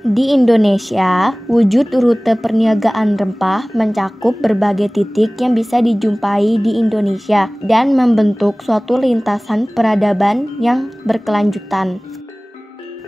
Di Indonesia, wujud rute perniagaan rempah mencakup berbagai titik yang bisa dijumpai di Indonesia dan membentuk suatu lintasan peradaban yang berkelanjutan.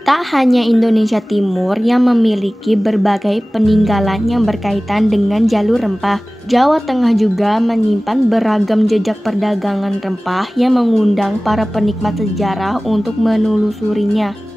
Tak hanya Indonesia Timur yang memiliki berbagai peninggalan yang berkaitan dengan jalur rempah, Jawa Tengah juga menyimpan beragam jejak perdagangan rempah yang mengundang para penikmat sejarah untuk menelusurinya.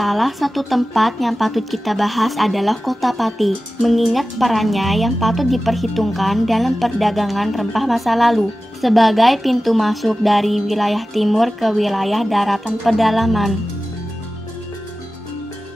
Salah satu tempat yang patut kita bahas adalah Kota Pati, mengingat perannya yang patut diperhitungkan dalam perdagangan rempah masa lalu, sebagai pintu masuk dari wilayah timur ke wilayah daratan pedalaman.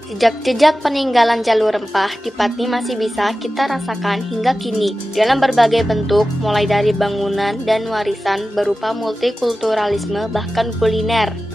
Jejak-jejak peninggalan jalur rempah di Pati masih bisa kita rasakan hingga kini. Dalam berbagai bentuk mulai dari bangunan dan warisan berupa multikulturalisme bahkan kuliner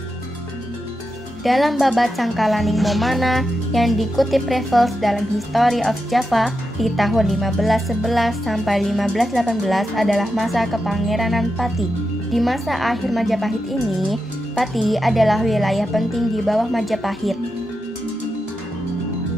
dalam babat Sangkalaning Momana yang dikutip Raffles dalam History of Java di tahun 1511 sampai 1518 adalah masa kepangeranan Pati. Di masa akhir Majapahit ini, Pati adalah wilayah penting di bawah Majapahit.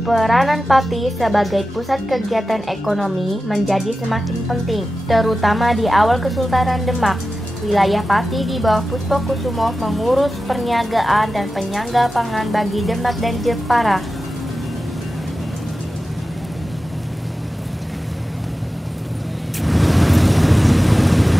Peranan Pati sebagai pusat kegiatan ekonomi menjadi semakin penting, terutama di awal Kesultanan Demak Wilayah Pati di bawah Puspo Kusumo mengurus perniagaan dan penyangga pangan bagi Demak dan Jepara.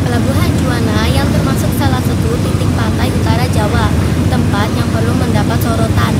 Pelabuhan Juwana yang termasuk salah satu titik pantai utara Jawa, tempat yang perlu mendapat sorotan.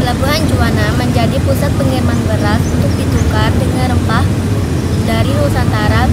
Pelabuhan Juwana menjadi pusat pengiriman beras untuk ditukar dengan rempah dari Nusantara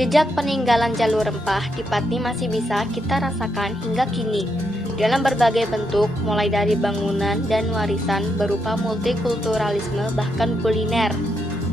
Jejak peninggalan jalur rempah di Pati masih bisa kita rasakan hingga kini dalam berbagai bentuk mulai dari bangunan dan warisan berupa multikulturalisme bahkan kuliner.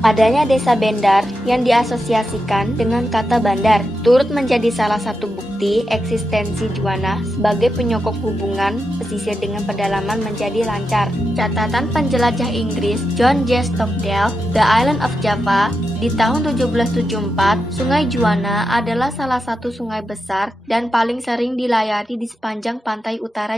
Adanya desa Bendar yang diasosiasikan dengan kata bandar turut menjadi salah satu bukti eksistensi Juwana sebagai penyokong hubungan pesisir dengan pedalaman menjadi lancar. Catatan penjelajah Inggris John J. Stockdale, The Island of Java, di tahun 1774, Sungai Juana adalah salah satu sungai besar dan paling sering dilayari di sepanjang pantai utara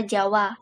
Jawa.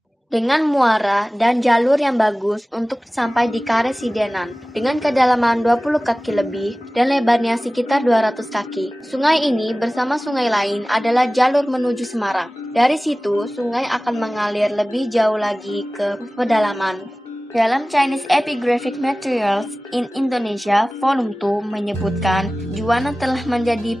Dengan muara dan jalur yang bagus untuk sampai di Karesidenan, dengan kedalaman 20 kaki lebih dan lebarnya sekitar 200 kaki. Sungai ini bersama sungai lain adalah jalur menuju Semarang. Dari situ, sungai akan mengalir lebih jauh lagi ke pedalaman. Dalam Chinese Epigraphic Materials in Indonesia Volume 2 menyebutkan Juwana telah menjadi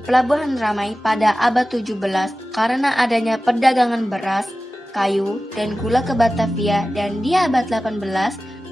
pelabuhan ramai pada abad 17 karena adanya perdagangan beras, kayu, dan gula ke Batavia dan di abad 18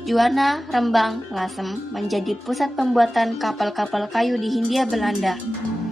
Juwana, Rembang, Lasem menjadi pusat pembuatan kapal-kapal kayu di Hindia Belanda.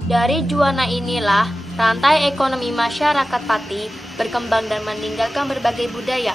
Dari Juwana inilah rantai ekonomi masyarakat Pati berkembang dan meninggalkan berbagai budaya,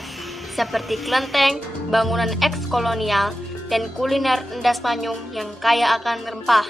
seperti kelenteng, bangunan eks-kolonial, dan kuliner endas manyung yang kaya akan rempah.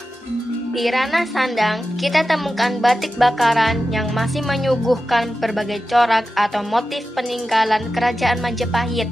Di ranah sandang, kita temukan batik bakaran yang masih menyuguhkan berbagai corak atau motif peninggalan kerajaan Majapahit.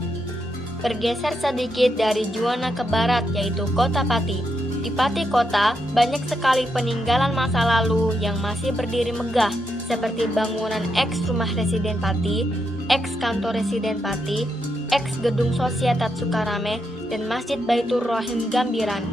Bergeser sedikit dari Juwana ke barat yaitu Kota Pati. Di Pati Kota, banyak sekali peninggalan masa lalu yang masih berdiri megah, seperti bangunan eks rumah residen Pati, ex kantor residen Pati, ex gedung Sosietat Sukarame, dan Masjid Baitur Rohim Gambiran.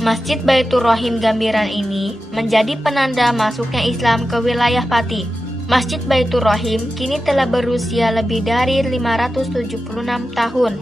Masjid Baitur Rohim Gambiran ini menjadi penanda masuknya Islam ke wilayah Pati. Masjid Baitur Rohim kini telah berusia lebih dari 576 tahun.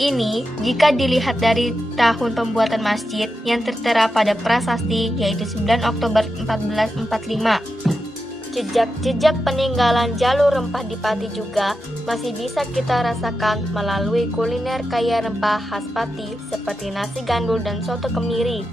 Ini jika dilihat dari tahun pembuatan masjid yang tertera pada prasasti yaitu 9 Oktober 1445. Jejak-jejak peninggalan jalur rempah di Pati juga masih bisa kita rasakan melalui kuliner kaya rempah khas Pati seperti nasi gandul dan soto kemiri.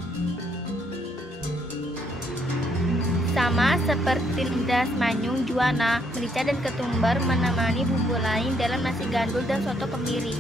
Sama seperti lindas manyung, juana, merica dan ketumbar menemani bumbu lain dalam nasi gandul dan soto kemiri.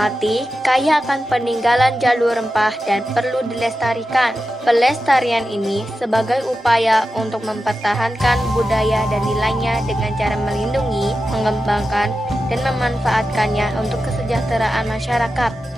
Pati kaya akan peninggalan jalur rempah dan perlu dilestarikan. Pelestarian ini sebagai upaya untuk mempertahankan budaya dan nilainya dengan cara melindungi, mengembangkan, dan memanfaatkannya untuk kesejahteraan masyarakat.